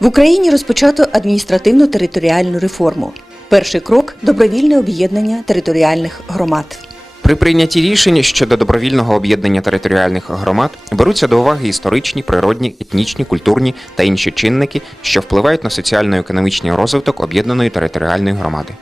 В Україні розпочато адміністративно-територіальну реформу. Перший крок добровільне об'єднання територіальних громад. При прийнятті рішень щодо добровільного об'єднання територіальних громад беруться до уваги історичні, природні, етнічні, культурні та інші чинники, що впливають на соціально-економічний розвиток об'єднаної територіальної громади.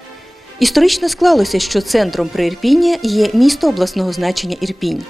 Історично склалося, що центром при Ірпіні є місто обласного значення Ірпінь.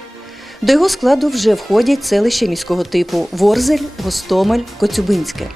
До його складу вже входять селища міського типу Ворзель, Гостомель, Коцюбинське.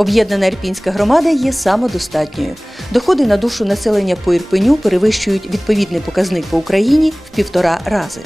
Об'єднана Ірпінська громада є самодостатньою. Доходи на душу населення по Ірпеню перевищують відповідний показник по Україні в півтора рази.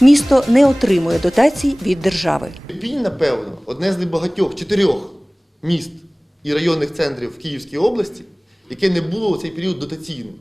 Місто не отримує дотацій від держави. Ірпінь, напевно, одне з небагатьох чотирьох міст і районних центрів в Київській області, яке не було у цей період дотаційним.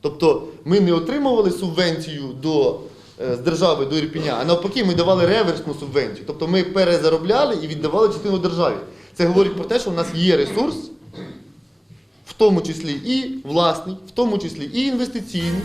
Тобто ми не отримували субвенцію до, е, з держави до Ірпіня, а навпаки, ми давали реверсну субвенцію. Тобто ми перезаробляли і віддавали частину державі. Це говорить про те, що в нас є ресурс, в тому числі і власний, в тому числі і інвестиційний,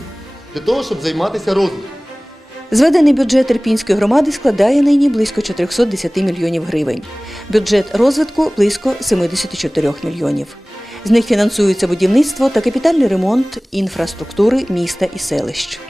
для того, щоб займатися розвитком. Зведений бюджет Ірпінської громади складає нині близько 410 мільйонів гривень. Бюджет розвитку близько 74 мільйонів. З них фінансується будівництво та капітальний ремонт інфраструктури міста і селищ.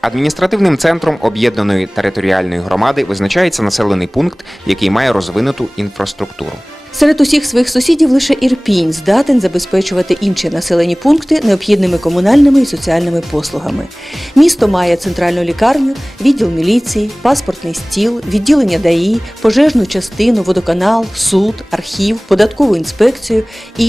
Адміністративним центром об'єднаної територіальної громади визначається населений пункт, який має розвинуту інфраструктуру. Серед усіх своїх сусідів лише Ірпінь здатен забезпечувати інші населені пункти необхідними комунальними і соціальними послугами. Місто має центральну лікарню, відділ міліції, паспортний стіл, відділення ДАІ, пожежну частину, водоканал, суд, архів, податкову інспекцію і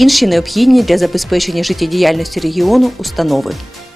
інші необхідні для забезпечення життєдіяльності регіону установи.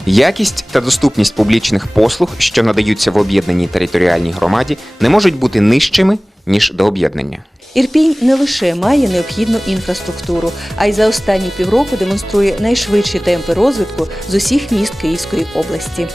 Якість та доступність публічних послуг, що надаються в об'єднаній територіальній громаді, не можуть бути нижчими ніж до об'єднання. Ірпінь не лише має необхідну інфраструктуру, а й за останні півроку демонструє найшвидші темпи розвитку з усіх міст Київської області.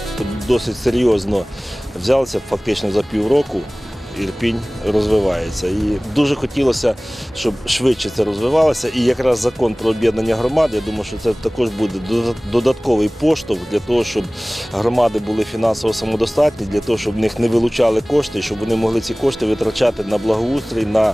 досить серйозно взялися фактично за півроку. Ірпінь розвивається. І дуже хотілося, щоб швидше це розвивалося. І якраз закон про об'єднання громад, я думаю, що це також буде додатковий поштовх для того, щоб громади були фінансово самодостатні, для того, щоб в них не вилучали кошти, щоб вони могли ці кошти витрачати на благоустрій, на,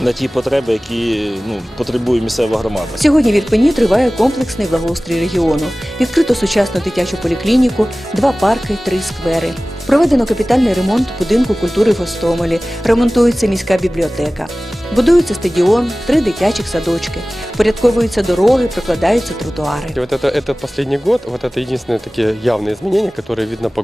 на ті потреби, які ну, потребує місцева громада. Сьогодні в Ірпені триває комплексний благоустрій регіону. Відкрито сучасну дитячу поліклініку, два парки, три сквери. Проведено капітальний ремонт будинку культури в Гостомелі, ремонтується міська бібліотека. Будується стадіон, три дитячих садочки, порядковуються дороги, прокладаються тротуари. И вот это, это последний год, вот это единственные такие явные изменения, которые видно по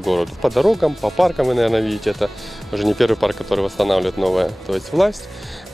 городу. По дорогам, по паркам вы, наверное, видите, это уже не первый парк, который восстанавливает новая, то есть власть.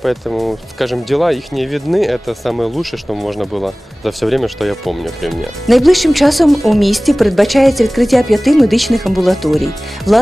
Поэтому, скажем, дела их не видны, это самое лучшее, что можно было за все время, что я помню при мне. Найближчим часом у місті передбачається відкриття п'яти медичних амбулаторій,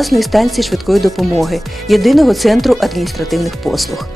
власної станції швидкої допомоги, єдиного центру адміністративних послуг.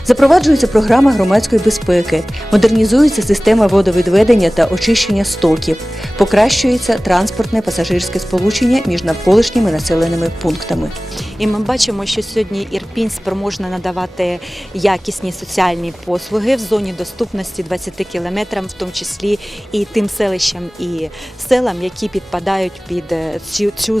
Запроваджується програма громадської безпеки, модернізується система водовідведення та очищення стоків, покращується транспортне пасажирське сполучення між навколишніми населеними пунктами. І ми бачимо, що сьогодні Ірпінь спроможна надавати якісні соціальні послуги в зоні доступності 20 кілометрам, в тому числі і тим селищам і селам, які підпадають під е, цю, цю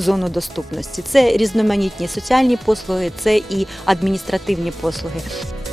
зону доступності. Це різноманітні соціальні послуги, це і адміністративні послуги.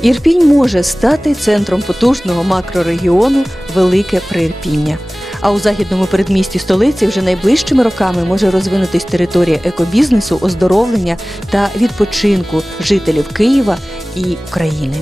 Ірпінь може стати центром потужного макрорегіону Велике Приірпіння. А у західному передмісті столиці вже найближчими роками може розвинутись територія екобізнесу, оздоровлення та відпочинку жителів Києва і України.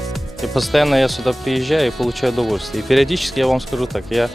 И постоянно я сюда приезжаю и получаю удовольствие. И периодически, я вам скажу так, я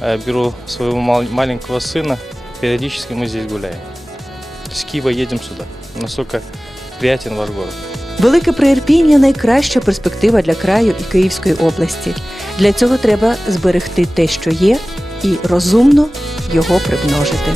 э, беру своего мал- маленького сына, периодически мы здесь гуляем. С Киева едем сюда. Насколько приятен ваш город. Велике Приірпіння найкраща перспектива для краю і Київської області. Для цього треба зберегти те, що є, і розумно його примножити.